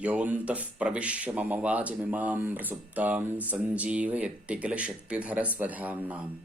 ಯೋಂತಃ ಪ್ರವಿಶ್ಯ ಮಮವಾಚಮಿಮಾಂ ಪ್ರಸುಪ್ತಾಂ ಸಂಜೀವಯತ್ತಿ ಕಿಲ ಶಕ್ತಿಧರಸ್ವಧಾಂನಾಂ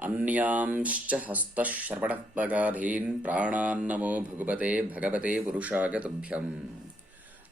ಅನ್ಯಾಂಶ್ಚ ಹಸ್ತಶ್ರವಣತ್ವಗಾಧೀನ್ ಪ್ರಾಣಾನ್ನಮೋ ಭಗವತೆ ಭಗವತೆ ಪುರುಷಾಗತುಭ್ಯಂ.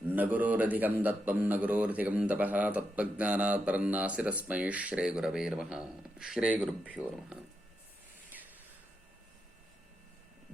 न गुरोरधिकं दत्त्वं न गुरोरधिकं तपः तत्त्वज्ञानात् परं नास्ति तस्मै श्रीगुरवे नमः ಶ್ರೀಗುರುಭ್ಯೋ ನಮಃ.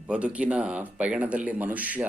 ಬದುಕಿನ ಪಯಣದಲ್ಲಿ ಮನುಷ್ಯ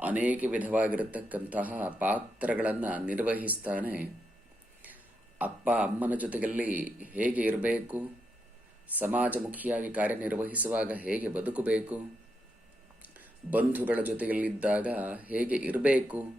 ಅನೇಕ ವಿಧವಾಗಿರತಕ್ಕಂತಹ ಪಾತ್ರಗಳನ್ನು ನಿರ್ವಹಿಸ್ತಾನೆ. ಅಪ್ಪ ಅಮ್ಮನ ಜೊತೆಯಲ್ಲಿ ಹೇಗೆ ಇರಬೇಕು? ಸಮಾಜಮುಖಿಯಾಗಿ ಕಾರ್ಯನಿರ್ವಹಿಸುವಾಗ ಹೇಗೆ ಬದುಕಬೇಕು? ಬಂಧುಗಳ ಜೊತೆಯಲ್ಲಿದ್ದಾಗ ಹೇಗೆ ಇರಬೇಕು?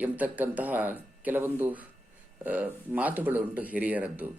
ಎಂಬತಕ್ಕಂತಹ ಕೆಲವೊಂದು ಮಾತುಗಳುಂಟು ಹಿರಿಯರದ್ದು.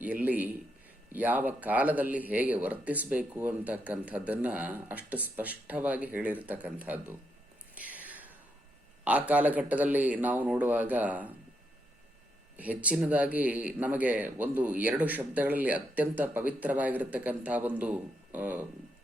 ಎಲ್ಲಿ ಯಾವ ಕಾಲದಲ್ಲಿ ಹೇಗೆ ವರ್ತಿಸಬೇಕು ಅಂತಕ್ಕಂಥದ್ದನ್ನು ಅಷ್ಟು ಸ್ಪಷ್ಟವಾಗಿ ಹೇಳಿರ್ತಕ್ಕಂಥದ್ದು. ಆ ಕಾಲಘಟ್ಟದಲ್ಲಿ ನಾವು ನೋಡುವಾಗ ಹೆಚ್ಚಿನದಾಗಿ ನಮಗೆ ಒಂದು ಎರಡು ಶಬ್ದಗಳಲ್ಲಿ ಅತ್ಯಂತ ಪವಿತ್ರವಾಗಿರತಕ್ಕಂಥ ಒಂದು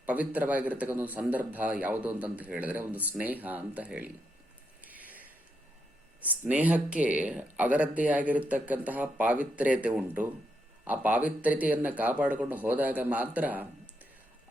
ಪವಿತ್ರವಾಗಿರತಕ್ಕಂಥ ಒಂದು ಸಂದರ್ಭ ಯಾವುದು ಅಂತ ಹೇಳಿದ್ರೆ ಒಂದು ಸ್ನೇಹ ಅಂತ ಹೇಳಿ. ಸ್ನೇಹಕ್ಕೆ ಅದರದ್ದೇ ಆಗಿರತಕ್ಕಂತಹ ಪಾವಿತ್ರ್ಯತೆ ಉಂಟು. ಆ ಪಾವಿತ್ರ್ಯತೆಯನ್ನು ಕಾಪಾಡಿಕೊಂಡು ಹೋದಾಗ ಮಾತ್ರ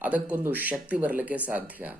ಅದಕ್ಕೊಂದು ಶಕ್ತಿ ಬರಲಿಕ್ಕೆ ಸಾಧ್ಯ.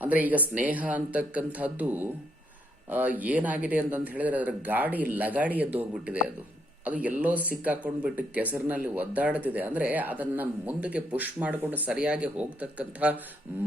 ಅಂದರೆ ಈಗ ಸ್ನೇಹ ಅಂತಕ್ಕಂಥದ್ದು ಏನಾಗಿದೆ ಅಂತಂತ ಹೇಳಿದ್ರೆ ಅದರ ಗಾಡಿ ಲಗಾಡಿ ಎದ್ದು ಹೋಗ್ಬಿಟ್ಟಿದೆ ಅದು. ಅದು ಎಲ್ಲೋ ಸಿಕ್ಕಾಕೊಂಡ್ಬಿಟ್ಟು ಕೆಸರಿನಲ್ಲಿ ಒದ್ದಾಡ್ತಿದೆ. ಅಂದರೆ ಅದನ್ನ ಮುಂದಕ್ಕೆ ಪುಷ್ ಮಾಡಿಕೊಂಡು ಸರಿಯಾಗಿ ಹೋಗ್ತಕ್ಕಂತಹ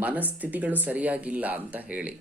ಮನಸ್ಥಿತಿಗಳು ಸರಿಯಾಗಿಲ್ಲ ಅಂತ ಹೇಳಿ.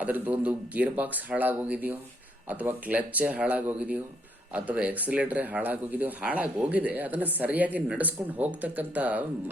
ಅದರದ್ದು ಒಂದು ಗೇರ್ ಬಾಕ್ಸ್ ಹಾಳಾಗೋಗಿದೆಯೋ ಅಥವಾ ಕ್ಲಚ್ಚೆ ಹಾಳಾಗೋಗಿದೆಯೋ ಅಥವಾ ಎಕ್ಸಿಲೇಟರ್ ಹಾಳಾಗಿ ಹಾಳಾಗೋಗಿದೆ ಅದನ್ನು ಸರಿಯಾಗಿ ನಡೆಸ್ಕೊಂಡು ಹೋಗ್ತಕ್ಕಂಥ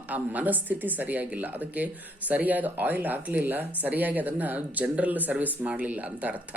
ಆ ಮನಸ್ಥಿತಿ ಸರಿಯಾಗಿಲ್ಲ. ಅದಕ್ಕೆ ಸರಿಯಾದ ಆಯಿಲ್ ಹಾಕಲಿಲ್ಲ, ಸರಿಯಾಗಿ ಅದನ್ನು ಜನರಲ್ ಸರ್ವಿಸ್ ಮಾಡಲಿಲ್ಲ ಅಂತ ಅರ್ಥ.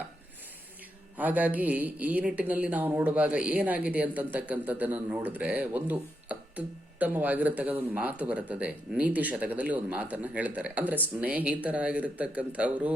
ಹಾಗಾಗಿ ಈ ನಿಟ್ಟಿನಲ್ಲಿ ನಾವು ನೋಡುವಾಗ ಏನಾಗಿದೆ ಅಂತಕ್ಕಂಥದ್ದನ್ನು ನೋಡಿದ್ರೆ ಒಂದು ಅತ್ಯುತ್ತಮವಾಗಿರತಕ್ಕಂಥ ಒಂದು ಮಾತು ಬರುತ್ತದೆ. ನೀತಿ ಶತಕದಲ್ಲಿ ಒಂದು ಮಾತನ್ನ ಹೇಳ್ತಾರೆ. ಅಂದ್ರೆ ಸ್ನೇಹಿತರಾಗಿರತಕ್ಕಂಥವರು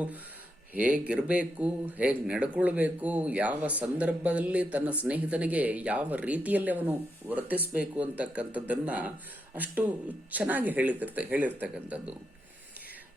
ಹೇಗಿರಬೇಕು, ಹೇಗೆ ನಡ್ಕೊಳ್ಬೇಕು, ಯಾವ ಸಂದರ್ಭದಲ್ಲಿ ತನ್ನ ಸ್ನೇಹಿತನಿಗೆ ಯಾವ ರೀತಿಯಲ್ಲಿ ಅವನು ವರ್ತಿಸಬೇಕು ಅಂತಕ್ಕಂಥದ್ದನ್ನು ಅಷ್ಟು ಚೆನ್ನಾಗಿ ಹೇಳಿರ್ತ ಹೇಳಿರ್ತಕ್ಕಂಥದ್ದು.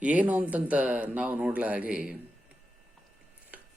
ಏನು ಅಂತಂತ ನಾವು ನೋಡ್ಲಾಗಿ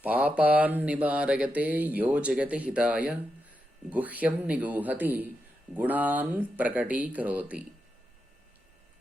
ಪಾಪಾನ್ ನಿವಾರಗತೆ ಯೋ ಜಗತಿ ಹಿತಾಯ, ಗುಹ್ಯಂ ನಿಗೂಹತಿ, ಗುಣಾನ್ ಪ್ರಕಟೀಕರೋತಿ.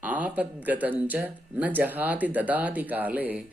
ಆಪದ್ಗತಂಚ ನ ಜಹಾತಿ ದದಾತಿ ಕಾಲೇ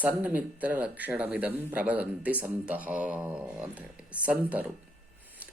ಸನ್ಮಿತ್ರ ಲಕ್ಷಣವಿದಂ ಪ್ರಬದಂತಿ ಸಂತಃ ಅಂತ ಹೇಳಿ. ಸಂತರು.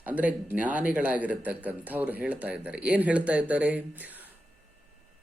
ಅಂದ್ರೆ ಜ್ಞಾನಿಗಳಾಗಿರತಕ್ಕಂಥವ್ರು ಹೇಳ್ತಾ ಇದ್ದಾರೆ. ಏನ್ ಹೇಳ್ತಾ ಇದ್ದಾರೆ?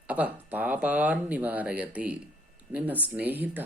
ಅಪ ಪಾಪಾನ್ ನಿವಾರಯತಿ. ನಿನ್ನ ಸ್ನೇಹಿತ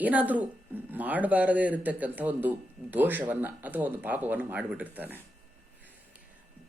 ಏನಾದರೂ ಮಾಡಬಾರದೇ ಇರತಕ್ಕಂಥ ಒಂದು ದೋಷವನ್ನ ಅಥವಾ ಒಂದು ಪಾಪವನ್ನು ಮಾಡಿಬಿಟ್ಟಿರ್ತಾನೆ.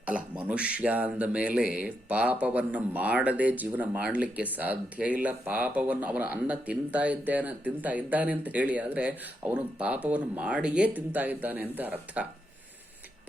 ಅಲ್ಲ ಮನುಷ್ಯ ಅಂದ ಮೇಲೆ ಪಾಪವನ್ನು ಮಾಡದೆ ಜೀವನ ಮಾಡಲಿಕ್ಕೆ ಸಾಧ್ಯ ಇಲ್ಲ. ಪಾಪವನ್ನು ಅವನ ಅನ್ನ ತಿಂತಾ ಇದ್ದಾನೆ ತಿಂತಾ ಇದ್ದಾನೆ ಅಂತ ಹೇಳಿ, ಆದರೆ ಅವನು ಪಾಪವನ್ನು ಮಾಡಿಯೇ ತಿಂತಾ ಇದ್ದಾನೆ ಅಂತ ಅರ್ಥ.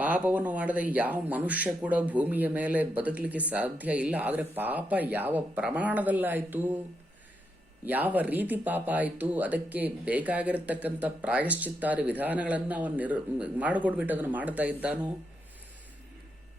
ಪಾಪವನ್ನು ಮಾಡದೆ ಯಾವ ಮನುಷ್ಯ ಕೂಡ ಭೂಮಿಯ ಮೇಲೆ ಬದುಕಲಿಕ್ಕೆ ಸಾಧ್ಯ ಇಲ್ಲ. ಆದರೆ ಪಾಪ ಯಾವ ಪ್ರಮಾಣದಲ್ಲಾಯಿತು? ಯಾವ ರೀತಿ ಪಾಪ ಆಯಿತು? ಅದಕ್ಕೆ ಬೇಕಾಗಿರತಕ್ಕಂಥ ಪ್ರಾಯಶ್ಚಿತ್ತಾದಿ ವಿಧಾನಗಳನ್ನು ಅವನು ನಿರ್, ಮಾಡಿಕೊಡ್ಬಿಟ್ಟು ಅದನ್ನು ಮಾಡ್ತಾ ಇದ್ದಾನೋ?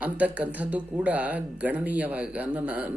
ಅಂತಕ್ಕಂಥದ್ದು ಕೂಡ ಗಣನೀಯವಾಗಿ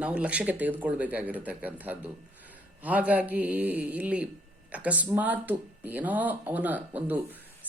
ನಾವು ಲಕ್ಷ್ಯಕ್ಕೆ ತೆಗೆದುಕೊಳ್ಬೇಕಾಗಿರತಕ್ಕಂಥದ್ದು. ಹಾಗಾಗಿ ಇಲ್ಲಿ ಅಕಸ್ಮಾತ್ ಏನೋ ಅವನ ಒಂದು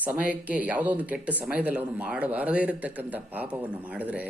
ಸಮಯಕ್ಕೆ ಯಾವುದೋ ಒಂದು ಕೆಟ್ಟ ಸಮಯದಲ್ಲಿ ಅವನು ಮಾಡಬಾರದೇ ಇರತಕ್ಕಂಥ ಪಾಪವನ್ನು ಮಾಡಿದ್ರೆ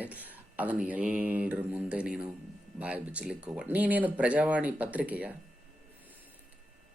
ಅದನ್ನು ಎಲ್ಲರ ಮುಂದೆ ನೀನು ಬಾಯಿ ಬಿಚ್ಚಲಿಕ್ಕೆ ಹೋಗ ನೀನೇನು ಪ್ರಜಾವಾಣಿ ಪತ್ರಿಕೆಯ?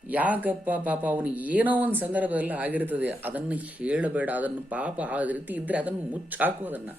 ಯಾಕಪ್ಪ ಪಾಪ ಅವನು ಏನೋ ಒಂದು ಸಂದರ್ಭದಲ್ಲಿ ಆಗಿರ್ತದೆ, ಅದನ್ನು ಹೇಳಬೇಡ, ಅದನ್ನು ಪಾಪ ಆ ರೀತಿ ಇದ್ರೆ ಅದನ್ನು ಮುಚ್ಚಾಕು ಅದನ್ನು.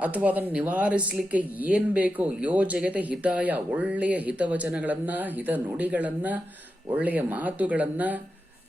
ಅಥವಾ ಅದನ್ನು ನಿವಾರಿಸಲಿಕ್ಕೆ ಏನ್ ಬೇಕೋ, ಯೋ ಜಗತೆ ಹಿತಾಯ, ಒಳ್ಳೆಯ ಹಿತವಚನಗಳನ್ನ, ಹಿತ ನುಡಿಗಳನ್ನ, ಒಳ್ಳೆಯ ಮಾತುಗಳನ್ನ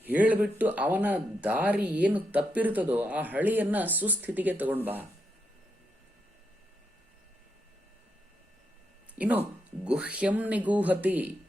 ಹೇಳಿಬಿಟ್ಟು ಅವನ ದಾರಿ ಏನು ತಪ್ಪಿರುತ್ತದೋ, ಆ ಹಳಿಯನ್ನ ಸುಸ್ಥಿತಿಗೆ ತಗೊಂಡ್ ಬಾ. ಇನ್ನು ಗುಹ್ಯಂ ನಿಗೂಹತಿ.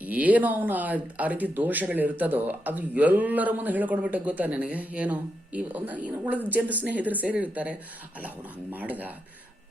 ಏನೋ ಅವನ ಆ ರೀತಿ ದೋಷಗಳಿರ್ತದೋ ಅದು ಎಲ್ಲರ ಮುಂದೆ ಹೇಳ್ಕೊಡ್ಬಿಟ್ಟು ಗೊತ್ತಾ ನಿನಗೆ? ಏನೋ? ಈ ಏನು ಉಳಿದ ಜನರ ಸ್ನೇಹಿತರು ಸೇರಿರ್ತಾರೆ ಅಲ್ಲ, ಅವನು ಹಂಗೆ ಮಾಡ್ದ?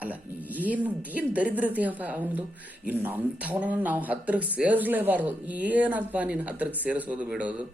ಅಲ್ಲ, ಏನು ಏನು ದರಿದ್ರತೆಯಪ್ಪ ಅವನದು? ಇನ್ನು ಅಂಥವನನ್ನು ನಾವು ಹತ್ತಿರಕ್ಕೆ ಸೇರಿಸಲೇಬಾರ್ದು. ಏನಪ್ಪ ನೀನು ಹತ್ತಿರಕ್ಕೆ ಸೇರಿಸೋದು ಬಿಡೋದು?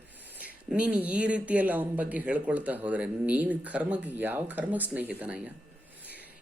ನೀನು ಈ ರೀತಿಯಲ್ಲಿ ಅವನ ಬಗ್ಗೆ ಹೇಳ್ಕೊಳ್ತಾ ಹೋದರೆ ನೀನು ಕರ್ಮಕ್ಕೆ, ಯಾವ ಕರ್ಮಕ್ಕೆ ಸ್ನೇಹಿತನಯ್ಯ?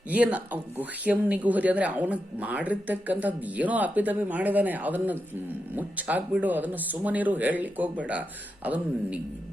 ಏನು ಗುಹ್ಯಂ ನಿಗುಹತಿ ಅಂದ್ರೆ ಅವನ ಮಾಡಿರ್ತಕ್ಕಂಥದ್ದು ಏನೋ ಅಪ್ಪಿತಪ್ಪಿ ಮಾಡಿದಾನೆ, ಅದನ್ನ ಮುಚ್ಚಾಕ್ಬಿಡು, ಅದನ್ನ ಸುಮ್ಮನಿರು ಹೇಳಲಿಕ್ಕೆ ಹೋಗ್ಬೇಡ, ಅದನ್ನು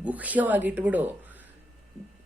ಗುಹ್ಯವಾಗಿ ಇಟ್ಬಿಡು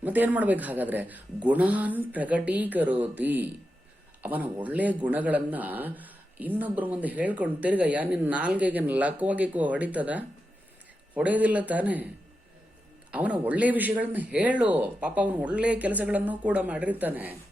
ಮತ್ತೇನ್ ಮಾಡ್ಬೇಕು ಹಾಗಾದ್ರೆ? ಗುಣಾನ್ ಪ್ರಕಟೀಕರೋತಿ. ಅವನ ಒಳ್ಳೆಯ ಗುಣಗಳನ್ನ ಇನ್ನೊಬ್ಬರ ಮುಂದೆ ಹೇಳ್ಕೊಂಡು ತಿರ್ಗ, ಯಾ ನಿನ್ನ ನಾಲ್ಗೆಗೆ ಲಕವಾಗಿ ಹೊಡಿತದ? ಹೊಡೆಯೋದಿಲ್ಲ ತಾನೇ. ಅವನ ಒಳ್ಳೆಯ ವಿಷಯಗಳನ್ನು ಹೇಳು. ಪಾಪ ಅವನು ಒಳ್ಳೆಯ ಕೆಲಸಗಳನ್ನು ಕೂಡ ಮಾಡಿರ್ತಾನೆ.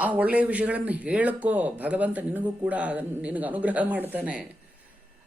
ಆ ಒಳ್ಳೆಯ ವಿಷಯಗಳನ್ನು ಹೇಳಕೋ ಭಗವಂತ ನಿನಗೂ ಕೂಡ ಅದನ್ನು ನಿನಗೆ ಅನುಗ್ರಹ ಮಾಡ್ತಾನೆ.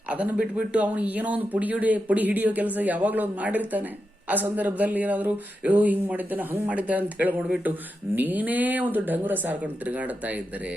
ಅದನ್ನು ಬಿಟ್ಬಿಟ್ಟು ಅವನು ಏನೋ ಒಂದು ಪುಡಿ ಹಿಡಿ, ಪುಡಿ ಹಿಡಿಯೋ ಕೆಲಸ ಯಾವಾಗಲೂ ಅವ್ನು ಮಾಡಿರ್ತಾನೆ. ಆ ಸಂದರ್ಭದಲ್ಲಿ ಏನಾದರೂ ಯೋ ಹಿಂಗೆ ಮಾಡಿದ್ದಾನೆ, ಹಂಗೆ ಮಾಡಿದ್ದಾನೆ ಅಂತ ಹೇಳ್ಕೊಂಡ್ಬಿಟ್ಟು ನೀನೇ ಒಂದು ಡಂಗುರ ಸಾರ್ಕೊಂಡು ತಿರುಗಾಡ್ತಾ ಇದ್ದರೆ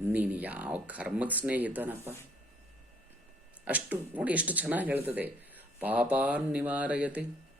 ನೀನು ಯಾವ ಕರ್ಮಕ್ಕೆ ಸ್ನೇಹಿತನಪ್ಪ? ಅಷ್ಟು ನೋಡಿ ಎಷ್ಟು ಚೆನ್ನಾಗಿ ಹೇಳ್ತದೆ. ಪಾಪಾನ್ ನಿವಾರಯತೆ.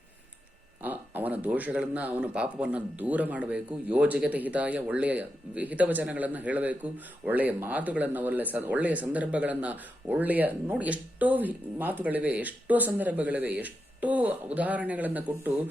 ಅವನ ದೋಷಗಳನ್ನು, ಅವನ ಪಾಪವನ್ನು ದೂರ ಮಾಡಬೇಕು, ಯೋಜಗತೆ ಹಿತಾಯ, ಒಳ್ಳೆಯ ಹಿತವಚನಗಳನ್ನು ಹೇಳಬೇಕು, ಒಳ್ಳೆಯ ಮಾತುಗಳನ್ನು ಒಳ್ಳೆಯ ಒಳ್ಳೆಯ ಸಂದರ್ಭಗಳನ್ನು, ಒಳ್ಳೆಯ ನೋಡಿ ಎಷ್ಟೋ ಮಾತುಗಳಿವೆ, ಎಷ್ಟೋ ಸಂದರ್ಭಗಳಿವೆ, ಎಷ್ಟೋ ಉದಾಹರಣೆಗಳನ್ನು ಕೊಟ್ಟು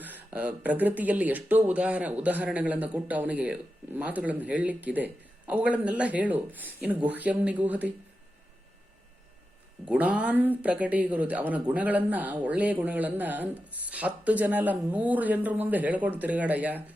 ಪ್ರಕೃತಿಯಲ್ಲಿ ಎಷ್ಟೋ ಉದಾಹರ, ಉದಾಹರಣೆಗಳನ್ನು ಕೊಟ್ಟು ಅವನಿಗೆ ಮಾತುಗಳನ್ನು ಹೇಳಲಿಕ್ಕಿದೆ. ಅವುಗಳನ್ನೆಲ್ಲ ಹೇಳು. ಇನ್ನು ಗುಹ್ಯಂ ನಿಗೂಹತಿ. ಗುಣಾನ್ ಪ್ರಕಟೀಕರುತ್ತೆ ಅವನ ಗುಣಗಳನ್ನ, ಒಳ್ಳೆಯ ಗುಣಗಳನ್ನ ಹತ್ತು ಜನ ಅಲ್ಲ, ನೂರು ಜನರ ಮುಂದೆ ಹೇಳ್ಕೊಂಡು ತಿರುಗಾಡಯ್ಯ.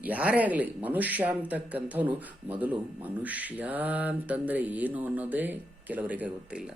ಯಾರೇ ಆಗಲಿ, ಮನುಷ್ಯ ಅಂತಕ್ಕಂಥವನು ಮೊದಲು ಮನುಷ್ಯ ಅಂತಂದ್ರೆ ಏನು ಅನ್ನೋದೇ ಕೆಲವರಿಗೆ ಗೊತ್ತಿಲ್ಲ.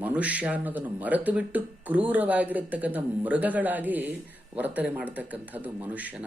ಮನುಷ್ಯ ಅನ್ನೋದನ್ನು ಮರೆತು ಬಿಟ್ಟು ಕ್ರೂರವಾಗಿರತಕ್ಕಂಥ ಮೃಗಗಳಾಗಿ ವರ್ತನೆ ಮಾಡತಕ್ಕಂಥದ್ದು ಮನುಷ್ಯನ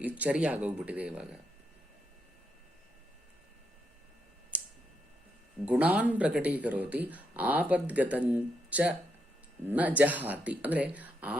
ಈ ಆಗೋಗ್ಬಿಟ್ಟಿದೆ ಇವಾಗ. ಗುಣಾನ್ ಪ್ರಕಟೀಕರೋತಿ ಆಪದ್ಗತಂಚ ನ ಜಹಾತಿ. ಅಂದರೆ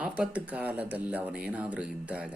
ಆಪತ್ ಕಾಲದಲ್ಲಿ ಅವನೇನಾದರೂ ಇದ್ದಾಗ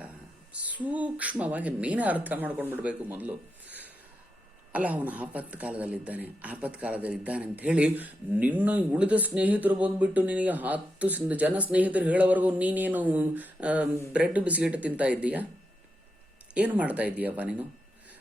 ಸೂಕ್ಷ್ಮವಾಗಿ ನೀನೇ ಅರ್ಥ ಮಾಡ್ಕೊಂಡ್ಬಿಡ್ಬೇಕು ಮೊದಲು. ಅಲ್ಲ, ಅವನು ಆಪತ್ ಕಾಲದಲ್ಲಿದ್ದಾನೆ ಆಪತ್ ಕಾಲದಲ್ಲಿ ಇದ್ದಾನೆ ಅಂತ ಹೇಳಿ ನಿನ್ನ ಉಳಿದ ಸ್ನೇಹಿತರು ಬಂದ್ಬಿಟ್ಟು ನಿನಗೆ ಹತ್ತು ಜನ ಸ್ನೇಹಿತರು ಹೇಳೋವರೆಗೂ ನೀನೇನು ಬ್ರೆಡ್, ಬಿಸ್ಕೆಟ್ ತಿಂತಾ ಇದ್ದೀಯಾ? ಏನು ಮಾಡ್ತಾ ಇದ್ದೀಯಪ್ಪ ನೀನು?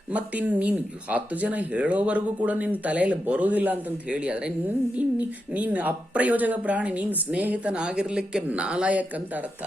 ಮತ್ತಿನ್ ನೀನು ಹತ್ತು ಜನ ಹೇಳೋವರೆಗೂ ಕೂಡ ನಿನ್ನ ತಲೆಯಲ್ಲಿ ಬರೋದಿಲ್ಲ ಅಂತಂತ ಹೇಳಿ ಆದ್ರೆ ನೀನ್- ನೀನ್ ನೀನ್- ನೀನ್ ಅಪ್ರಯೋಜಕ ಪ್ರಾಣಿ, ನೀನ್ ಸ್ನೇಹಿತನಾಗಿರ್ಲಿಕ್ಕೆ ನಾಲಾಯಕ್ ಅಂತ ಅರ್ಥ.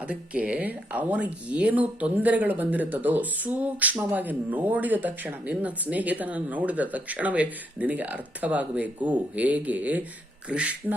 ಅದಕ್ಕೆ ಅವನಿಗೆ ಏನು ತೊಂದರೆಗಳು ಬಂದಿರುತ್ತದೋ ಸೂಕ್ಷ್ಮವಾಗಿ ನೋಡಿದ ತಕ್ಷಣ, ನಿನ್ನ ಸ್ನೇಹಿತನನ್ನು ನೋಡಿದ ತಕ್ಷಣವೇ ನಿನಗೆ ಅರ್ಥವಾಗಬೇಕು. ಹೇಗೆ? ಕೃಷ್ಣ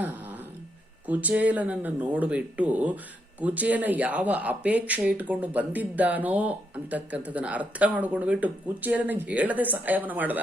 ಕುಚೇಲನನ್ನು ನೋಡಿಬಿಟ್ಟು ಕುಚೇಲ ಯಾವ ಅಪೇಕ್ಷೆ ಇಟ್ಕೊಂಡು ಬಂದಿದ್ದಾನೋ ಅಂತಕ್ಕಂಥದನ್ನ ಅರ್ಥ ಮಾಡ್ಕೊಂಡು ಬಿಟ್ಟು ಕುಚೇಲನಿಗೆ ಹೇಳದೆ ಸಹಾಯವನ್ನು ಮಾಡ್ದ.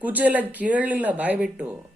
ಕುಚೇಲ ಕೇಳಲಿಲ್ಲ, ಬಾಯ್ಬಿಟ್ಟು.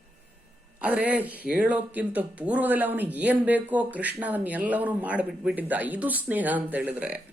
ಆದರೆ ಹೇಳೋಕ್ಕಿಂತ ಪೂರ್ವದಲ್ಲಿ ಅವನಿಗೆ ಏನ್ ಬೇಕೋ ಕೃಷ್ಣ ಅದನ್ನ ಎಲ್ಲವನ್ನೂ ಮಾಡಿಬಿಟ್ಬಿಟ್ಟಿದ್ದ. ಇದು ಸ್ನೇಹ ಅಂತ ಹೇಳಿದ್ರೆ.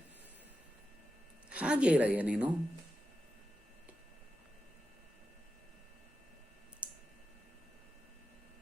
ಹಾಗೆ ಇಲ್ಲ ನೀನು.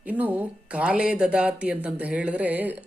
ಇನ್ನು ಕಾಲೇ ದದಾತಿ ಅಂತಂತ ಹೇಳಿದ್ರೆ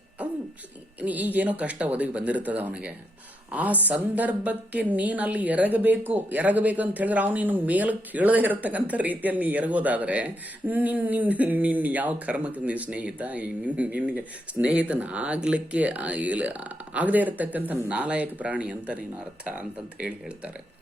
ಈಗೇನೋ ಕಷ್ಟ ಒದಗಿ ಬಂದಿರ್ತದೆ ಅವನಿಗೆ. ಆ ಸಂದರ್ಭಕ್ಕೆ ನೀನು ಅಲ್ಲಿ ಎರಗಬೇಕು ಎರಗಬೇಕು ಅಂತ ಹೇಳಿದ್ರೆ ಅವನು ಇನ್ನು ಮೇಲೆ ಕೇಳದೇ ಇರತಕ್ಕಂಥ ರೀತಿಯಲ್ಲಿ ನೀ ಎರಗೋದಾದರೆ ನಿನ್ ನಿನ್ ನಿನ್ ಯಾವ ಕರ್ಮಕ್ಕೆ ನೀನ್ ಸ್ನೇಹಿತ? ನಿನಗೆ ನಿನ್ಗೆ ಸ್ನೇಹಿತನ ಆಗ್ಲಿಕ್ಕೆ, ಆ- ಇಲ್ಲ- ಆಗದೇ ಇರತಕ್ಕಂಥ ನಾಲಾಯಕ ಪ್ರಾಣಿ ಅಂತ ನೀನು ಅರ್ಥ ಅಂತಂತ ಹೇಳಿ ಹೇಳ್ತಾರೆ.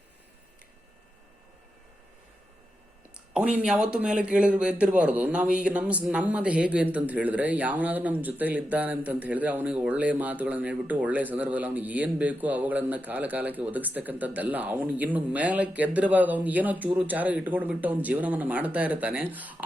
ಅವನಿನ್ ಯಾವತ್ತೂ ಮೇಲೆ ಕೇಳಿರ್ ಎದ್ದಿರಬಾರ್ದು. ನಾವು ಈಗ ನಮ್ಮ ನಮ್ಮದು ಹೇಗೆ ಅಂತಂತ ಹೇಳಿದ್ರೆ, ಯಾವನಾದ್ರೂ ನಮ್ಮ ಜೊತೆಯಲ್ಲಿ ಇದ್ದಾನೆ ಅಂತಂತ ಹೇಳಿದ್ರೆ, ಅವನಿಗೆ ಒಳ್ಳೆಯ ಮಾತುಗಳನ್ನು ಹೇಳ್ಬಿಟ್ಟು, ಒಳ್ಳೆಯ ಸಂದರ್ಭದಲ್ಲಿ ಅವನಿಗೆ ಏನ್ ಬೇಕೋ ಅವುಗಳನ್ನ ಕಾಲ ಕಾಲಕ್ಕೆ ಒದಗಿಸ್ತಕ್ಕಂಥದ್ದಲ್ಲ, ಅವನು ಇನ್ನು ಮೇಲೆ ಎದ್ದಿರಬಾರ್ದು. ಅವ್ನು ಏನೋ ಚೂರು ಚಾರ ಇಟ್ಕೊಂಡು ಬಿಟ್ಟು ಅವನ ಜೀವನವನ್ನು ಮಾಡ್ತಾ ಇರ್ತಾನೆ.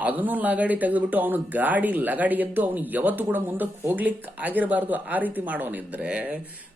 ಅದನ್ನು ಲಗಾಡಿ ತೆಗೆದುಬಿಟ್ಟು ಅವನು ಗಾಡಿ ಲಗಾಡಿ ಎದ್ದು ಅವನು ಯಾವತ್ತು ಕೂಡ ಮುಂದಕ್ಕೆ ಹೋಗ್ಲಿಕ್ಕೆ ಆಗಿರಬಾರ್ದು. ಆ ರೀತಿ ಮಾಡೋನಿದ್ರೆ,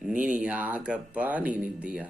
ನೀನು ಯಾಕಪ್ಪ ನೀನಿದ್ದೀಯ?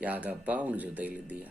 ಯಾಕಪ್ಪ ಅವನ ಜೊತೆಯಲ್ಲಿದ್ದೀಯ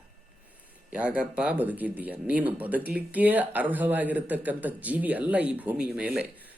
ಯಾಕಪ್ಪ ಬದುಕಿದ್ದೀಯ? ನೀನು ಬದುಕಲಿಕ್ಕೆ ಅರ್ಹವಾಗಿರತಕ್ಕಂಥ ಜೀವಿ ಅಲ್ಲ ಈ ಭೂಮಿಯ ಮೇಲೆ.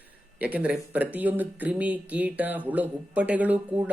ಯಾಕೆಂದ್ರೆ ಪ್ರತಿಯೊಂದು ಕ್ರಿಮಿ ಕೀಟ, ಹುಳ, ಹುಪ್ಪಟೆಗಳು ಕೂಡ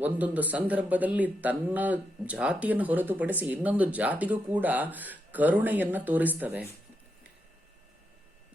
ಒಂದೊಂದು ಸಂದರ್ಭದಲ್ಲಿ ತನ್ನ ಜಾತಿಯನ್ನು ಹೊರತುಪಡಿಸಿ ಇನ್ನೊಂದು ಜಾತಿಗೂ ಕೂಡ ಕರುಣೆಯನ್ನ ತೋರಿಸ್ತದೆ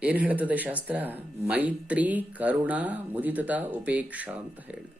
ಏನ್ ಹೇಳ್ತದೆ ಶಾಸ್ತ್ರ? ಮೈತ್ರಿ, ಕರುಣ, ಮುದಿತತ, ಉಪೇಕ್ಷಾ ಅಂತ ಹೇಳಿ.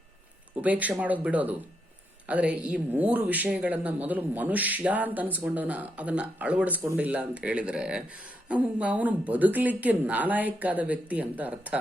ಉಪೇಕ್ಷೆ ಮಾಡೋದು ಬಿಡೋದು. ಆದರೆ ಈ ಮೂರು ವಿಷಯಗಳನ್ನು ಮೊದಲು ಮನುಷ್ಯ ಅಂತ ಅನಿಸ್ಕೊಂಡವನ ಅದನ್ನ ಅಳವಡಿಸ್ಕೊಂಡಿಲ್ಲ ಅಂತ ಹೇಳಿದ್ರೆ, ಅವನು ಬದುಕಲಿಕ್ಕೆ ನಾಲಾಯಕ್ಕಾದ ವ್ಯಕ್ತಿ ಅಂತ ಅರ್ಥ.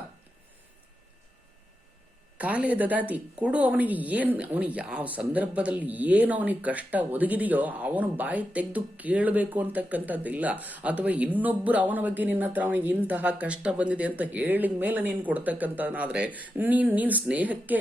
ಕಾಲೇ ದದಾತಿ ಕೊಡು ಅವನಿಗೆ ಏನ್, ಅವನಿಗೆ ಯಾವ ಸಂದರ್ಭದಲ್ಲಿ ಏನು ಅವನಿಗೆ ಕಷ್ಟ ಒದಗಿದೆಯೋ ಅವನು ಬಾಯಿ ತೆಗೆದು ಕೇಳಬೇಕು ಅಂತಕ್ಕಂಥದ್ದಿಲ್ಲ. ಅಥವಾ ಇನ್ನೊಬ್ಬರು ಅವನ ಬಗ್ಗೆ ನಿನ್ನ ಹತ್ರ ಅವನಿಗೆ ಇಂತಹ ಕಷ್ಟ ಬಂದಿದೆ ಅಂತ ಹೇಳಿದ ಮೇಲೆ ನೀನು ಕೊಡ್ತಕ್ಕಂಥನಾದ್ರೆ, ನೀನ್ ನೀನ್ ಸ್ನೇಹಕ್ಕೆ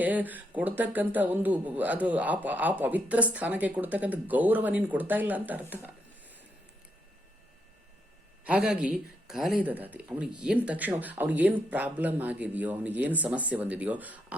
ಕೊಡ್ತಕ್ಕಂಥ ಒಂದು ಅದು ಆ ಆ ಪವಿತ್ರ ಸ್ಥಾನಕ್ಕೆ ಕೊಡ್ತಕ್ಕಂಥ ಗೌರವ ನೀನು ಕೊಡ್ತಾ ಇಲ್ಲ ಅಂತ ಅರ್ಥ. ಹಾಗಾಗಿ ಕಾಲೇ ದಾತಿ ಅವನಿಗೆ ಏನು ತಕ್ಷಣ ಏನು ಪ್ರಾಬ್ಲಮ್ ಆಗಿದೆಯೋ ಏನು ಸಮಸ್ಯೆ ಬಂದಿದೆಯೋ,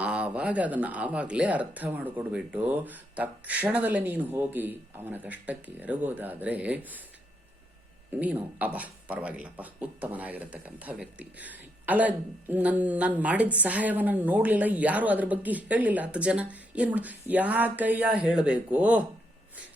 ಆವಾಗ ಅದನ್ನು ಆವಾಗಲೇ ಅರ್ಥ ಮಾಡಿಕೊಡ್ಬಿಟ್ಟು ತಕ್ಷಣದಲ್ಲೇ ನೀನು ಹೋಗಿ ಅವನ ಕಷ್ಟಕ್ಕೆ ಎರಗೋದಾದರೆ ನೀನು, ಅಬ್ಬ, ಪರವಾಗಿಲ್ಲಪ್ಪ, ಉತ್ತಮನಾಗಿರತಕ್ಕಂಥ ವ್ಯಕ್ತಿ. ಅಲ್ಲ ನನ್ನ ನಾನು ಮಾಡಿದ ಸಹಾಯವನ್ನು ನೋಡಲಿಲ್ಲ, ಯಾರು ಅದ್ರ ಬಗ್ಗೆ ಹೇಳಲಿಲ್ಲ ಹತ್ತು ಜನ, ಏನು ಮಾಡ, ಯಾಕಯ್ಯ ಹೇಳಬೇಕು?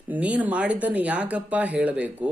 ನೀನು ಮಾಡಿದ್ದನ್ನು ಯಾಕಪ್ಪ ಹೇಳಬೇಕು?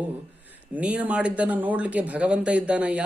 ನೀನು ಮಾಡಿದ್ದನ್ನು ನೋಡಲಿಕ್ಕೆ ಭಗವಂತ ಇದ್ದಾನಯ್ಯ?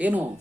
ಏನು?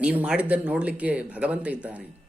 ನೀನು ಮಾಡಿದ್ದನ್ನು ನೋಡಲಿಕ್ಕೆ ಭಗವಂತ ಇದ್ದಾನೆ.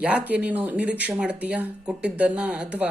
ಯಾಕೆ ನೀನು ನಿರೀಕ್ಷೆ ಮಾಡ್ತೀಯ? ಕೊಟ್ಟಿದ್ದನ್ನ ಅಥವಾ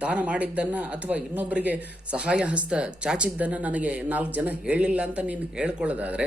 ದಾನ ಮಾಡಿದ್ದನ್ನ ಅಥವಾ ಇನ್ನೊಬ್ಬರಿಗೆ ಸಹಾಯ ಹಸ್ತ ಚಾಚಿದ್ದನ್ನ ನನಗೆ ನಾಲ್ಕು ಜನ ಹೇಳಿಲ್ಲ ಅಂತ ನೀನು ಹೇಳ್ಕೊಳ್ಳೋದಾದ್ರೆ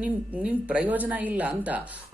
ನಿನ್ ನಿನ್ ಪ್ರಯೋಜನ ಇಲ್ಲ ಅಂತ.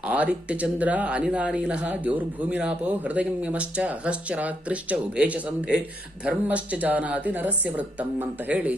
ಆದಿತ್ಯ ಚಂದ್ರ ಅನಿಲಾನೀಲ ದೇವ್ರಭೂಮಿರಾಪೋ ಹೃದಯಮ್ಯಮಶ್ಚ ಅಹಶ್ಚ ರಾತ್ರಿಶ್ಚ, ಉಭೇಶ ಸಂಧೆ, ಧರ್ಮಶ್ಚ ಜಾನಾತಿ, ನರಸ್ಯ ವೃತ್ತಂ ಅಂತ ಹೇಳಿ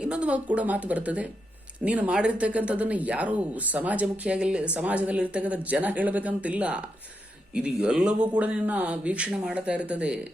ಇನ್ನೊಂದು ಕೂಡ ಮಾತು ಬರ್ತದೆ. ನೀನು ಮಾಡಿರ್ತಕ್ಕಂಥದ್ದನ್ನು ಯಾರು ಸಮಾಜಮುಖಿಯಾಗಿ ಸಮಾಜದಲ್ಲಿ ಇರ್ತಕ್ಕಂಥ ಜನ ಹೇಳಬೇಕಂತಿಲ್ಲ. ಇದು ಎಲ್ಲವೂ ಕೂಡ ನಿನ್ನ ವೀಕ್ಷಣೆ ಮಾಡ್ತಾ ಇರ್ತದೆ.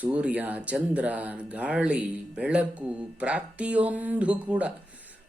ಸೂರ್ಯ, ಚಂದ್ರ, ಗಾಳಿ, ಬೆಳಕು ಪ್ರತಿಯೊಂದು ಕೂಡ.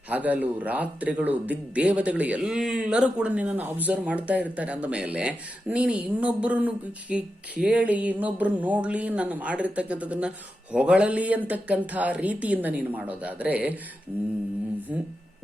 ಹಗಲು ರಾತ್ರಿಗಳು, ದಿಗ್ದೇವತೆಗಳು ಎಲ್ಲರೂ ಕೂಡ ನಿನ್ನನ್ನು ಅಬ್ಸರ್ವ್ ಮಾಡ್ತಾ ಇರ್ತಾರೆ. ಅಂದ ಮೇಲೆ ನೀನು ಇನ್ನೊಬ್ಬರನ್ನು ಕೇಳಿ ಇನ್ನೊಬ್ಬರು ನೋಡ್ಲಿ ನನ್ನ ಮಾಡಿರ್ತಕ್ಕಂಥದ್ದನ್ನ ಹೊಗಳಲಿ ಅಂತಕ್ಕಂಥ ರೀತಿಯಿಂದ ನೀನು ಮಾಡೋದಾದ್ರೆ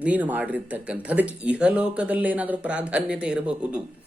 ನೀನು ಮಾಡಿರ್ತಕ್ಕಂಥದಕ್ಕೆ ಇಹಲೋಕದಲ್ಲಿ ಏನಾದರೂ ಪ್ರಾಧಾನ್ಯತೆ ಇರಬಹುದು.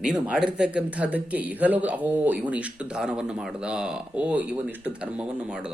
ನೀನು ಮಾಡಿರ್ತಕ್ಕಂಥದ್ದಕ್ಕೆ ಇಹಲೋಕ, ಓ, ಇವನು ಇಷ್ಟು ದಾನವನ್ನು ಮಾಡ್ದ, ಓ, ಇವನು ಇಷ್ಟು ಧರ್ಮವನ್ನು ಮಾಡ್ದ,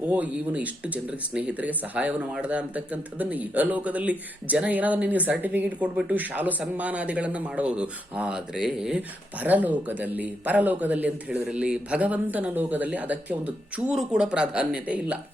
ಓ, ಇವನು ಇಷ್ಟು ಜನರಿಗೆ, ಸ್ನೇಹಿತರಿಗೆ ಸಹಾಯವನ್ನು ಮಾಡ್ದ ಅಂತಕ್ಕಂಥದ್ದನ್ನು ಇಹಲೋಕದಲ್ಲಿ ಜನ ಏನಾದರೂ ನಿನಗೆ ಸರ್ಟಿಫಿಕೇಟ್ ಕೊಟ್ಬಿಟ್ಟು ಶಾಲು ಸನ್ಮಾನಾದಿಗಳನ್ನು ಮಾಡಬಹುದು. ಆದರೆ ಪರಲೋಕದಲ್ಲಿ ಪರಲೋಕದಲ್ಲಿ ಅಂತ ಹೇಳಿದ್ರಲ್ಲಿ, ಭಗವಂತನ ಲೋಕದಲ್ಲಿ ಅದಕ್ಕೆ ಒಂದು ಚೂರು ಕೂಡ ಪ್ರಾಧಾನ್ಯತೆ ಇಲ್ಲ.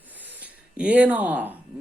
ಏನೋ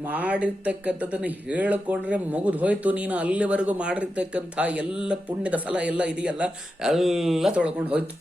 ಮಾಡಿರ್ತಕ್ಕಂಥದ್ದನ್ನು ಹೇಳಿಕೊಂಡ್ರೆ ಮುಗಿದು ಹೋಯ್ತು. ನೀನು ಅಲ್ಲಿವರೆಗೂ ಮಾಡಿರ್ತಕ್ಕಂಥ ಎಲ್ಲ ಪುಣ್ಯದ ಫಲ ಎಲ್ಲ ಇದೆಯಲ್ಲ, ಎಲ್ಲ ತೊಳ್ಕೊಂಡು ಹೋಯ್ತು.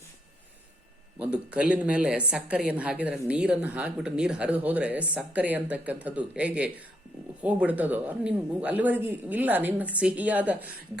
ಒಂದು ಕಲ್ಲಿನ ಮೇಲೆ ಸಕ್ಕರೆಯನ್ನು ಹಾಕಿದರೆ, ನೀರನ್ನು ಹಾಕಿಬಿಟ್ಟು ನೀರು ಹರಿದು ಹೋದರೆ ಸಕ್ಕರೆ ಅಂತಕ್ಕಂಥದ್ದು ಹೇಗೆ ಹೋಗ್ಬಿಡ್ತದೋ ನಿನ್ನ ಅಲ್ಲಿವರೆಗೆ ಇಲ್ಲ. ನಿನ್ನ ಸಿಹಿಯಾದ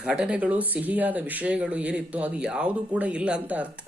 ಘಟನೆಗಳು, ಸಿಹಿಯಾದ ವಿಷಯಗಳು ಏನಿತ್ತು ಅದು ಯಾವುದು ಕೂಡ ಇಲ್ಲ ಅಂತ ಅರ್ಥ.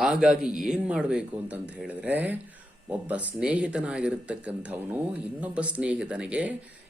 ಹಾಗಾಗಿ ಏನ್ ಮಾಡಬೇಕು ಅಂತಂತ ಹೇಳಿದ್ರೆ ಒಬ್ಬ ಸ್ನೇಹಿತನಾಗಿರತಕ್ಕಂಥವನು ಇನ್ನೊಬ್ಬ ಸ್ನೇಹಿತನಿಗೆ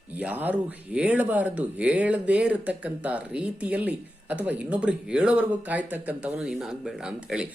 ಯಾರು ಹೇಳಬಾರದು, ಹೇಳದೇ ಇರತಕ್ಕಂಥ ರೀತಿಯಲ್ಲಿ ಅಥವಾ ಇನ್ನೊಬ್ರು ಹೇಳೋವರೆಗೂ ಕಾಯ್ತಕ್ಕಂಥವನು ನೀನು ಆಗ್ಬೇಡ ಅಂತ ಹೇಳಿ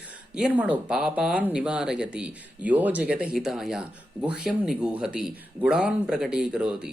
ಏನ್ ಮಾಡೋ? ಪಾಪಾನ್ ನಿವಾರಯತಿ ಯೋ ಜಗತ ಹಿತಾಯ, ಗುಹ್ಯಂ ನಿಗೂಹತಿ ಗುಣಾನ್ ಪ್ರಕಟೀಕರೋತಿ,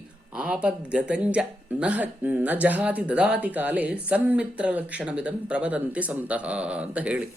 ಆಪದ್ಗತಂಜ ನಹ, ನ ಜಹಾತಿ ದದಾತಿ ಕಾಲೇ ಸನ್ಮಿತ್ರ ಲಕ್ಷಣವಿದಂ ಪ್ರವದಂತಿ ಸಂತಹ ಅಂತ ಹೇಳಿ.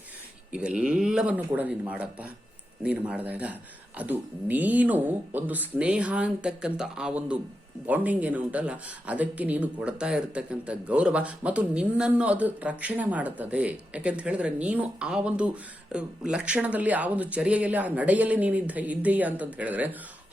ಇವೆಲ್ಲವನ್ನು ಕೂಡ ನೀನು ಮಾಡಪ್ಪ. ನೀನು ಮಾಡಿದಾಗ ಅದು ನೀನು ಒಂದು ಸ್ನೇಹ ಅಂತಕ್ಕಂಥ ಆ ಒಂದು ಬಾಂಡಿಂಗ್ ಏನು ಉಂಟಲ್ಲ, ಅದಕ್ಕೆ ನೀನು ಕೊಡ್ತಾ ಇರತಕ್ಕಂಥ ಗೌರವ ಮತ್ತು ನಿನ್ನನ್ನು ಅದು ರಕ್ಷಣೆ ಮಾಡುತ್ತದೆ. ಯಾಕಂತ ಹೇಳಿದ್ರೆ ನೀನು ಆ ಒಂದು ಲಕ್ಷಣದಲ್ಲಿ, ಆ ಒಂದು ಚರ್ಯೆಯಲ್ಲಿ, ಆ ನಡೆಯಲ್ಲಿ ನೀನು ಇದ್ದ, ಇದ್ದೀಯ ಅಂತಂತ ಹೇಳಿದ್ರೆ,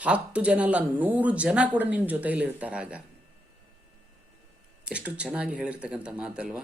ಹತ್ತು ಜನ ಅಲ್ಲ, ನೂರು ಜನ ಕೂಡ ನಿನ್ನ ಜೊತೆಯಲ್ಲಿ ಇರ್ತಾರಾಗ. ಎಷ್ಟು ಚೆನ್ನಾಗಿ ಹೇಳಿರ್ತಕ್ಕಂಥ ಮಾತಲ್ವಾ?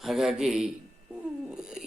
ಹಾಗಾಗಿ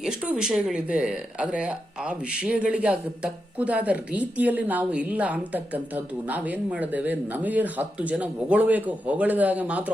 ಎಷ್ಟೋ ವಿಷಯಗಳಿದೆ ಆದರೆ ಆ ವಿಷಯಗಳಿಗೆ ಆಗ ತಕ್ಕುದಾದ ರೀತಿಯಲ್ಲಿ ನಾವು ಇಲ್ಲ ಅಂತಕ್ಕಂಥದ್ದು ನಾವೇನು ಮಾಡಿದ್ದೇವೆ? ನಮಗೆ ಹತ್ತು ಜನ ಹೊಗಳಬೇಕು. ಹೊಗಳಿದಾಗ ಮಾತ್ರ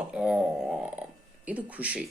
ಇದು ಖುಷಿ.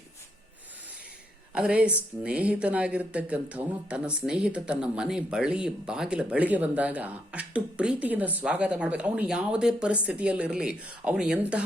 ಆದರೆ ಸ್ನೇಹಿತನಾಗಿರ್ತಕ್ಕಂಥವನು ತನ್ನ ಸ್ನೇಹಿತ ತನ್ನ ಮನೆ ಬಳಿ, ಬಾಗಿಲ ಬಳಿಗೆ ಬಂದಾಗ ಅಷ್ಟು ಪ್ರೀತಿಯಿಂದ ಸ್ವಾಗತ ಮಾಡಬೇಕು. ಅವನು ಯಾವುದೇ ಪರಿಸ್ಥಿತಿಯಲ್ಲಿ ಇರಲಿ, ಅವನು ಎಂತಹ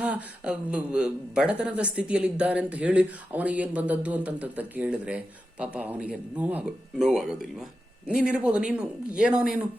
ಬಡತನದ ಸ್ಥಿತಿಯಲ್ಲಿದ್ದಾನೆ ಅಂತ ಹೇಳಿ ಅವನಿಗೆ ಏನು ಬಂದದ್ದು ಅಂತಂತ ಕೇಳಿದ್ರೆ ಪಾಪ ಅವನಿಗೆ ನೋವಾಗೋ ನೋವಾಗೋದಿಲ್ವಾ? ನೀನಿರ್ಬೋದು ನೀನು ಏನೋ ನೀನು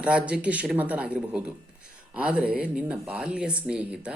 ರಾಜ್ಯಕ್ಕೆ ಶ್ರೀಮಂತನಾಗಿರಬಹುದು. ಆದರೆ ನಿನ್ನ ಬಾಲ್ಯ ಸ್ನೇಹಿತ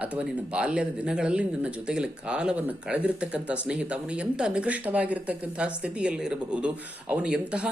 ಅಥವಾ ನಿನ್ನ ಬಾಲ್ಯದ ದಿನಗಳಲ್ಲಿ ನಿನ್ನ ಜೊತೆಗೆ ಕಾಲವನ್ನು ಕಳೆದಿರ್ತಕ್ಕಂಥ ಸ್ನೇಹಿತ, ಅವನು ಎಂಥ ನಿಕೃಷ್ಟವಾಗಿರ್ತಕ್ಕಂತಹ ಸ್ಥಿತಿಯಲ್ಲಿ ಇರಬಹುದು, ಅವನು ಎಂತಹ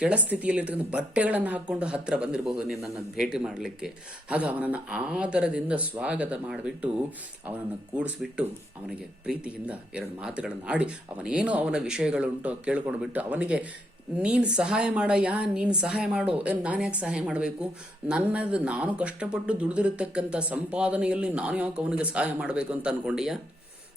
ಕೆಳ ಕೆಳ ಸ್ಥಿತಿಯಲ್ಲಿರ್ತಕ್ಕಂಥ ಬಟ್ಟೆಗಳನ್ನು ಹಾಕ್ಕೊಂಡು ಹತ್ರ ಬಂದಿರಬಹುದು ನಿನ್ನನ್ನು ಭೇಟಿ ಮಾಡಲಿಕ್ಕೆ. ಹಾಗೆ ಅವನನ್ನು ಆದರದಿಂದ ಸ್ವಾಗತ ಮಾಡಿಬಿಟ್ಟು, ಅವನನ್ನು ಕೂಡಿಸ್ಬಿಟ್ಟು, ಅವನಿಗೆ ಪ್ರೀತಿಯಿಂದ ಎರಡು ಮಾತುಗಳನ್ನು ಆಡಿ, ಅವನೇನು ಅವನ ವಿಷಯಗಳುಂಟೋ ಕೇಳ್ಕೊಂಡು ಬಿಟ್ಟು ಅವನಿಗೆ ನೀನು ಸಹಾಯ ಮಾಡಯ್ಯ ನೀನು ಸಹಾಯ ಮಾಡು ನಾನು ಯಾಕೆ ಸಹಾಯ ಮಾಡಬೇಕು? ನನ್ನದು ನಾನು ಕಷ್ಟಪಟ್ಟು ದುಡಿದಿರತಕ್ಕಂಥ ಸಂಪಾದನೆಯಲ್ಲಿ ನಾನು ಯಾಕೆ ಅವನಿಗೆ ಸಹಾಯ ಮಾಡಬೇಕು ಅಂತ ಅನ್ಕೊಂಡಿಯಾ?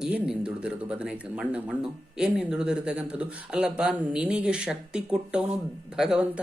ಏನು ನೀನು ದುಡ್ದಿರೋದು ಬದನೇಕ ಮಣ್ಣು ಮಣ್ಣು? ಏನು ನೀನು ದುಡ್ದಿರತಕ್ಕಂಥದ್ದು? ಅಲ್ಲಪ್ಪ, ನಿನಗೆ ಶಕ್ತಿ ಕೊಟ್ಟವನು ಭಗವಂತ.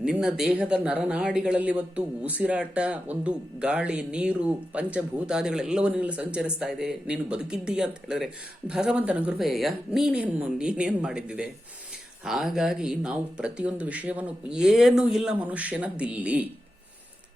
ನಿನ್ನ ದೇಹದ ನರನಾಡಿಗಳಲ್ಲಿ ಇವತ್ತು ಉಸಿರಾಟ, ಒಂದು ಗಾಳಿ, ನೀರು, ಪಂಚಭೂತಾದಿಗಳೆಲ್ಲವೂ ನಿನ್ನಲ್ಲಿ ಸಂಚರಿಸ್ತಾ ಇದೆ. ನೀನು ಬದುಕಿದ್ದೀಯ ಅಂತ ಹೇಳಿದ್ರೆ, ಭಗವಂತನ ಕೃಪೆಯ ನೀನೇನು ನೀನೇನು ಮಾಡಿದ್ದಿದೆ? ಹಾಗಾಗಿ ನಾವು ಪ್ರತಿಯೊಂದು ವಿಷಯವನ್ನು ಏನೂ ಇಲ್ಲ ಮನುಷ್ಯನದ್ದಿಲ್ಲಿ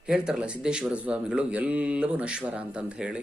ಹೇಳ್ತಾರಲ್ಲ ಸಿದ್ದೇಶ್ವರ ಸ್ವಾಮಿಗಳು, ಎಲ್ಲವೂ ನಶ್ವರ ಅಂತಂದು ಹೇಳಿ.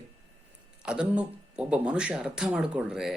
ಅದನ್ನು ಒಬ್ಬ ಮನುಷ್ಯ ಅರ್ಥ ಮಾಡಿಕೊಂಡ್ರೆ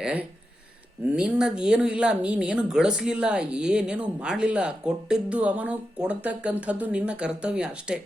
ನಿನ್ನದು ಏನು ಇಲ್ಲ, ನೀನೇನು ಗಳಿಸ್ಲಿಲ್ಲ, ಏನೇನು ಮಾಡಲಿಲ್ಲ, ಕೊಟ್ಟಿದ್ದು ಅವನು ಕೊಡ್ತಕ್ಕಂಥದ್ದು ನಿನ್ನ ಕರ್ತವ್ಯ ಅಷ್ಟೇ.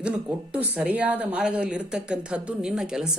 ಇದನ್ನು ಕೊಟ್ಟು ಸರಿಯಾದ ಮಾರ್ಗದಲ್ಲಿ ಇರ್ತಕ್ಕಂಥದ್ದು ನಿನ್ನ ಕೆಲಸ.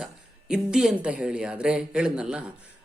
ಇದ್ದಿ ಅಂತ ಹೇಳಿ ಆದರೆ ಹೇಳಿದ್ನಲ್ಲ,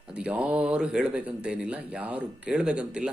ಅದು ಯಾರು ಹೇಳಬೇಕಂತೇನಿಲ್ಲ, ಯಾರು ಕೇಳಬೇಕಂತಿಲ್ಲ.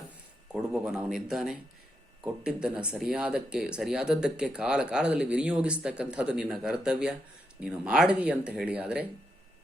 ಕೊಡುವವನು ಅವನಿದ್ದಾನೆ. ಕೊಟ್ಟಿದ್ದನ್ನು ಸರಿಯಾದಕ್ಕೆ, ಸರಿಯಾದದ್ದಕ್ಕೆ ಕಾಲ, ಕಾಲದಲ್ಲಿ ವಿನಿಯೋಗಿಸ್ತಕ್ಕಂಥದ್ದು ನಿನ್ನ ಕರ್ತವ್ಯ. ನೀನು ಮಾಡಿದಿ ಅಂತ ಹೇಳಿ ಆದರೆ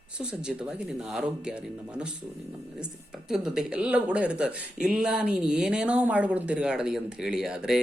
ಸುಸಜ್ಜಿತವಾಗಿ ನಿನ್ನ ಆರೋಗ್ಯ, ನಿನ್ನ ಮನಸ್ಸು ನಿನ್ನ ಮನಸ್ಸು ಪ್ರತಿಯೊಂದು ದೇಹ ಎಲ್ಲವೂ ಕೂಡ ಇರ್ತದೆ. ಇಲ್ಲ, ನೀನು ಏನೇನೋ ಮಾಡಿಕೊಂಡು ತಿರುಗಾಡದಿ ಅಂತ ಹೇಳಿ ಆದರೆ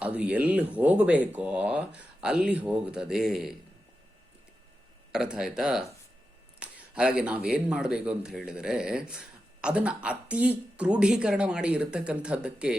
ಅದು ಎಲ್ಲಿ ಹೋಗಬೇಕೋ ಅಲ್ಲಿ ಹೋಗ್ತದೆ. ಅರ್ಥ ಆಯ್ತಾ? ಹಾಗಾಗಿ ನಾವೇನು ಮಾಡಬೇಕು ಅಂತ ಹೇಳಿದರೆ ಅದನ್ನ ಅತಿ ಕ್ರೋಢೀಕರಣ ಮಾಡಿ ಇರತಕ್ಕಂಥದ್ದಕ್ಕೆ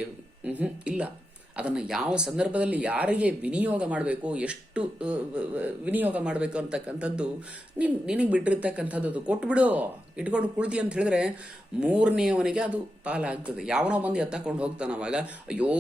ಹ್ಞೂ ಇಲ್ಲ. ಅದನ್ನು ಯಾವ ಸಂದರ್ಭದಲ್ಲಿ ಯಾರಿಗೆ ವಿನಿಯೋಗ ಮಾಡಬೇಕು, ಎಷ್ಟು ವಿನಿಯೋಗ ಮಾಡಬೇಕು ಅಂತಕ್ಕಂಥದ್ದು ನಿನ್, ನಿನಗೆ ಬಿಟ್ಟಿರ್ತಕ್ಕಂಥದ್ದು ಅದು ಕೊಟ್ಬಿಡು ಇಟ್ಕೊಂಡು ಕುಳ್ತಿ ಅಂತ ಹೇಳಿದ್ರೆ ಮೂರನೆಯವನಿಗೆ ಅದು ಪಾಲಾಗ್ತದೆ. ಯಾವನೋ ಬಂದು ಎತ್ತಕೊಂಡು ಹೋಗ್ತಾನೆ ಅವಾಗ, ಅಯ್ಯೋ,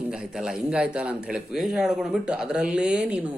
ಹಿಂಗಾಯ್ತಲ್ಲ ಹಿಂಗಾಯ್ತಲ್ಲ ಅಂತ ಹೇಳಿ ಪೇಜಾಡ್ಕೊಂಡು ಬಿಟ್ಟು ಅದರಲ್ಲೇ ನೀನು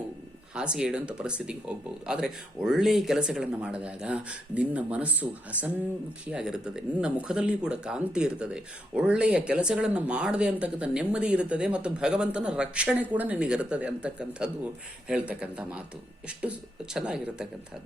ಹಾಸಿಗೆ ಇಡುವಂಥ ಪರಿಸ್ಥಿತಿಗೆ ಹೋಗಬಹುದು ಆದರೆ ಒಳ್ಳೆಯ ಕೆಲಸಗಳನ್ನು ಮಾಡಿದಾಗ ನಿನ್ನ ಮನಸ್ಸು ಹಸನ್ಮುಖಿಯಾಗಿರುತ್ತದೆ ನಿನ್ನ ಮುಖದಲ್ಲಿ ಕೂಡ ಕಾಂತಿ ಇರ್ತದೆ. ಒಳ್ಳೆಯ ಕೆಲಸಗಳನ್ನು ಮಾಡದೆ ಅಂತಕ್ಕಂಥ ನೆಮ್ಮದಿ ಇರುತ್ತದೆ ಮತ್ತು ಭಗವಂತನ ರಕ್ಷಣೆ ಕೂಡ ನಿನಗಿರುತ್ತದೆ ಅಂತಕ್ಕಂಥದ್ದು ಹೇಳ್ತಕ್ಕಂಥ ಮಾತು. ಎಷ್ಟು ಚೆನ್ನಾಗಿರತಕ್ಕಂಥದ್ದು.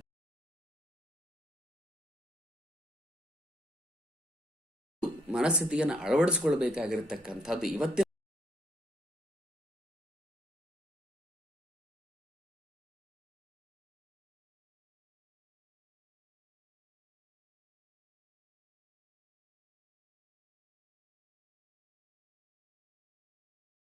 ಮನಸ್ಥಿತಿಯನ್ನು ಅಳವಡಿಸ್ಕೊಳ್ಬೇಕಾಗಿರತಕ್ಕಂಥದ್ದು. ಇವತ್ತಿನ